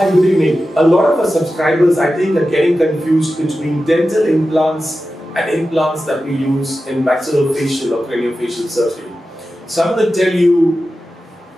Good evening. A lot of our subscribers, I think, are getting confused between dental implants and implants that we use in maxillofacial or craniofacial surgery. So I'm going to tell you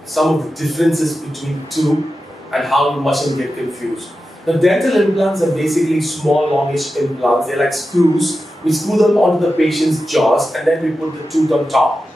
some of the differences between two and how you mustn't get confused. The dental implants are basically small, longish implants. They're like screws. We screw them onto the patient's jaws and then we put the tooth on top.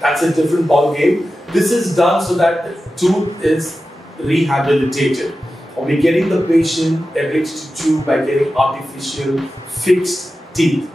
That's a different ball game. This is done so that the tooth is rehabilitated. Or we're getting the patient ability to by getting artificial fixed teeth.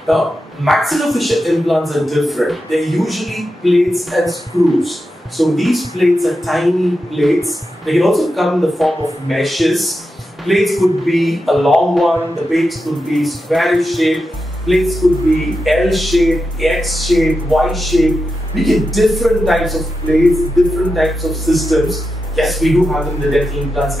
Now, maxillofacial implants are different. They're usually plates and screws. So these plates are tiny plates. They can also come in the form of meshes. Plates could be a long one, the plates could be squarish shaped, plates could be L shaped, X shaped, Y shaped. We get different types of plates, different types of systems. Yes, we do have them in the dental implants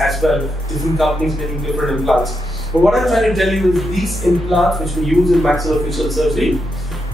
as well. Different companies making different implants. But what I'm trying to tell you is these implants which we use in maxillofacial surgery,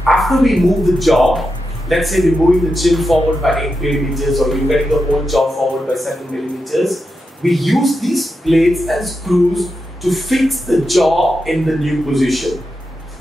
after we move the jaw, let's say we're moving the chin forward by 8 millimeters or you're getting the whole jaw forward by 7 millimeters, we use these plates and screws to fix the jaw in the new position.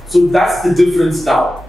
So that's the difference now.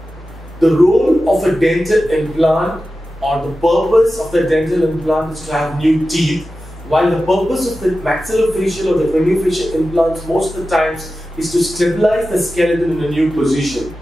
The role of a dental implant or the purpose of the dental implant is to have new teeth while the purpose of the maxillofacial or the craniofacial implants most of the times is to stabilize the skeleton in a new position.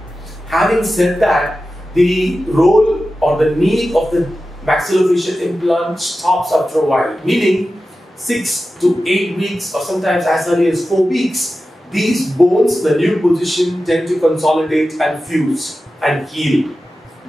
Having said that, the role or the need of the maxillofacial implant stops after a while, meaning six to eight weeks or sometimes as early as four weeks, these bones, the new position, tend to consolidate and fuse and heal.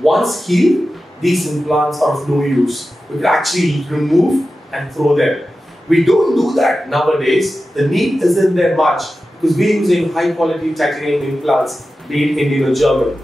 Once healed, these implants are of no use. We can actually remove and throw them. We don't do that nowadays. The need isn't there much because we're using high quality titanium implants, be it Indian or German.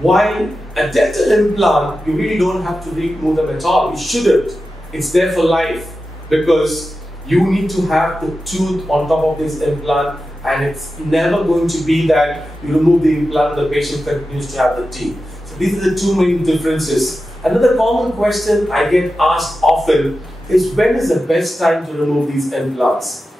While a dental implant, you really don't have to remove them at all. You shouldn't. It's there for life because you need to have the tooth on top of this implant and it's never going to be that you remove the implant and the patient continues to have the teeth. So these are the two main differences. Another common question I get asked often is when is the best time to remove these implants?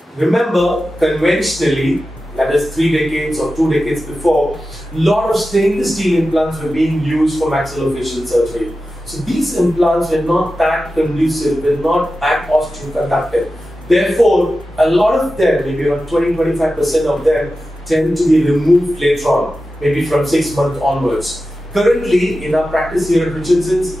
Remember, conventionally, that is three decades or two decades before, a lot of stainless steel implants were being used for maxillofacial surgery. So these implants were not that conducive, were not that osteoconductive. Therefore, a lot of them, maybe around 20-25% of them, tend to be removed later on, maybe from six months onwards. Currently, in our practice here at Richardson's,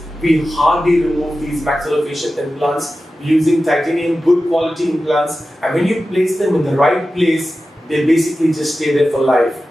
we hardly remove these maxillofacial implants using titanium, good quality implants, and when you place them in the right place, they basically just stay there for life.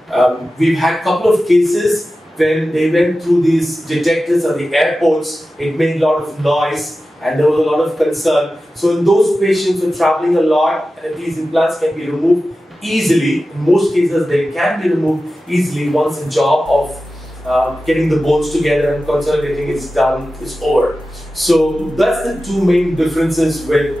Um, we've had a couple of cases when they went through these detectors at the airports, it made a lot of noise and there was a lot of concern. So in those patients who are traveling a lot and these implants can be removed easily, in most cases they can be removed easily once the job of uh, getting the bones together and consolidating is done is over. So that's the two main differences with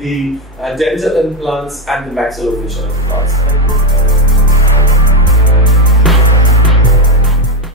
the uh, dental implants and the maxillofacial implants.